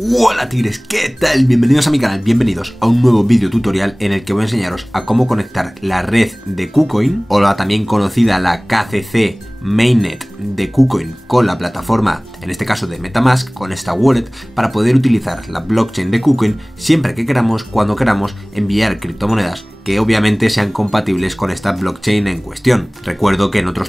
Hola tigres, ¿qué tal? Bienvenidos a mi canal, bienvenidos a un nuevo vídeo tutorial en el que voy a enseñaros a cómo conectar la red de KuCoin o la también conocida la KCC Mainnet de KuCoin con la plataforma, en este caso de Metamask, con esta wallet para poder utilizar la blockchain de KuCoin siempre que queramos, cuando queramos enviar criptomonedas que obviamente sean compatibles con esta blockchain en cuestión. Recuerdo que en otros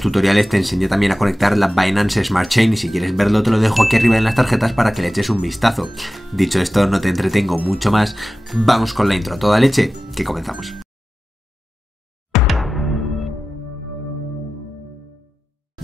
tutoriales te enseñé también a conectar la Binance Smart Chain y si quieres verlo te lo dejo aquí arriba en las tarjetas para que le eches un vistazo. Dicho esto, no te entretengo mucho más, vamos con la intro a toda leche, que comenzamos.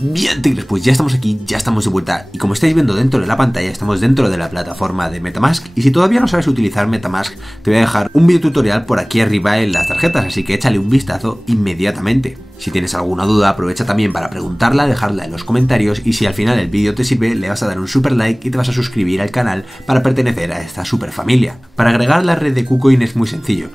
Bien tigres, pues ya estamos aquí, ya estamos de vuelta. Y como estáis viendo dentro de la pantalla estamos dentro de la plataforma de Metamask. Y si todavía no sabes utilizar Metamask te voy a dejar un video tutorial por aquí arriba en las tarjetas, así que échale un vistazo inmediatamente. Si tienes alguna duda, aprovecha también para preguntarla, dejarla en los comentarios y si al final el vídeo te sirve, le vas a dar un super like y te vas a suscribir al canal para pertenecer a esta super familia. Para agregar la red de KuCoin es muy sencillo.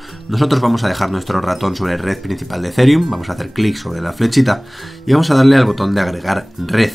Nosotros vamos a dejar nuestro ratón sobre la red principal de Ethereum, vamos a hacer clic sobre la flechita y vamos a darle al botón de agregar red.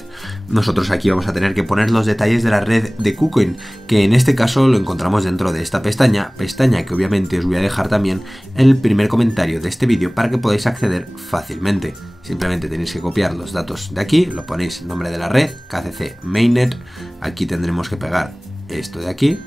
Nosotros aquí vamos a tener que poner los detalles de la red de KuCoin, que en este caso lo encontramos dentro de esta pestaña, pestaña que obviamente os voy a dejar también en el primer comentario de este vídeo para que podáis acceder fácilmente. Simplemente tenéis que copiar los datos de aquí, lo ponéis nombre de la red, KCC Mainnet, aquí tendremos que pegar esto de aquí,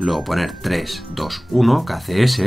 luego poner 3, 2, 1, KCS,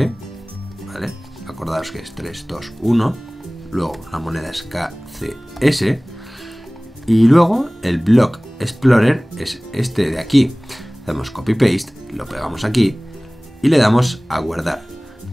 ¿vale? Acordaos que es 3, 2, 1, luego la moneda es KCS, y luego el Block Explorer es este de aquí. Hacemos copy-paste, lo pegamos aquí y le damos a guardar.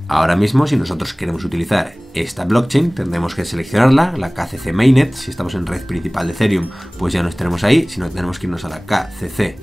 Ahora mismo, si nosotros queremos utilizar esta blockchain, tendremos que seleccionarla, la KCC Mainnet. Si estamos en red principal de Ethereum, pues ya no estaremos ahí, sino tenemos que irnos a la KCC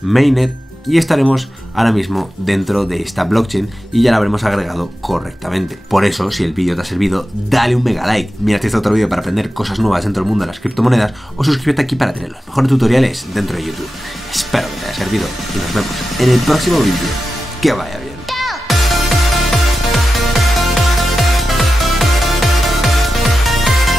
Mainnet y estaremos ahora mismo dentro de esta blockchain y ya la habremos agregado correctamente. Por eso, si el vídeo te ha servido, dale un mega like, mírate este otro vídeo para aprender cosas nuevas dentro del mundo de las criptomonedas o suscríbete aquí para tener los mejores tutoriales dentro de YouTube. Espero que te haya servido y nos vemos en el próximo vídeo. Que vaya bien.